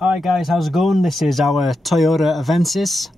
Alright guys, how's it going? This is our Toyota Avensis.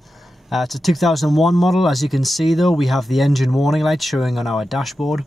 Uh, it's a 2001 model. As you can see though, we have the engine warning light showing on our dashboard,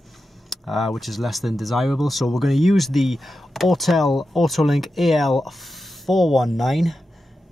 uh, which is less than desirable. So we're going to use the Autel Autolink AL419,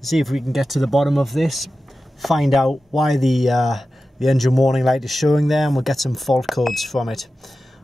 see if we can get to the bottom of this, find out why the, uh, the engine warning light is showing there, and we'll get some fault codes from it,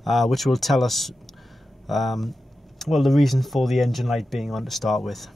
uh, which will tell us um, well, the reason for the engine light being on to start with.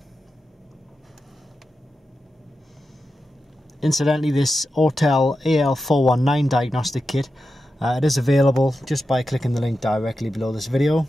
Incidentally, this Autel AL419 diagnostic kit, uh, it is available just by clicking the link directly below this video.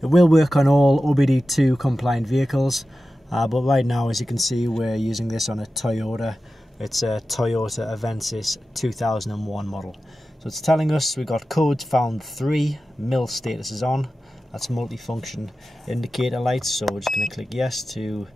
It will work on all OBD2 compliant vehicles, uh, but right now, as you can see, we're using this on a Toyota. It's a Toyota Avensis 2001 model. So it's telling us we've got codes found 3, mil status is on. That's multifunction indicator lights, so we're just going to click yes to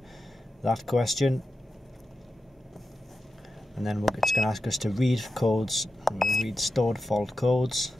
that question and then it's going to ask us to read codes read stored fault codes.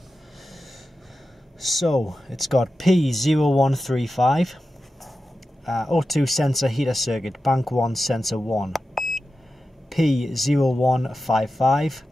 So it's got P0135 uh, O2 sensor heater circuit bank 1 sensor 1 P0155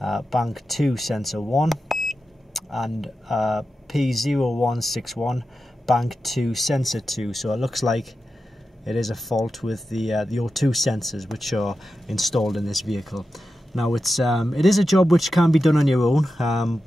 uh, bank 2 sensor 1 and uh, P0161 bank 2 sensor 2 so it looks like it is a fault with the uh, the O2 sensors which are installed in this vehicle. Now it's um, it is a job which can be done on your own. Um,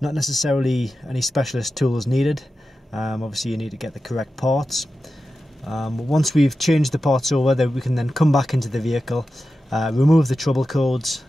not necessarily any specialist tools needed. Um, obviously you need to get the correct parts. Um, once we've changed the parts over, then we can then come back into the vehicle, uh, remove the trouble codes,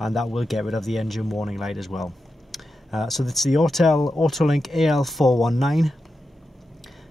and that will get rid of the engine warning light as well. Uh, so that's the Autel Autolink AL419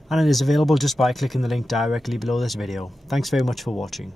and it is available just by clicking the link directly below this video. Thanks very much for watching.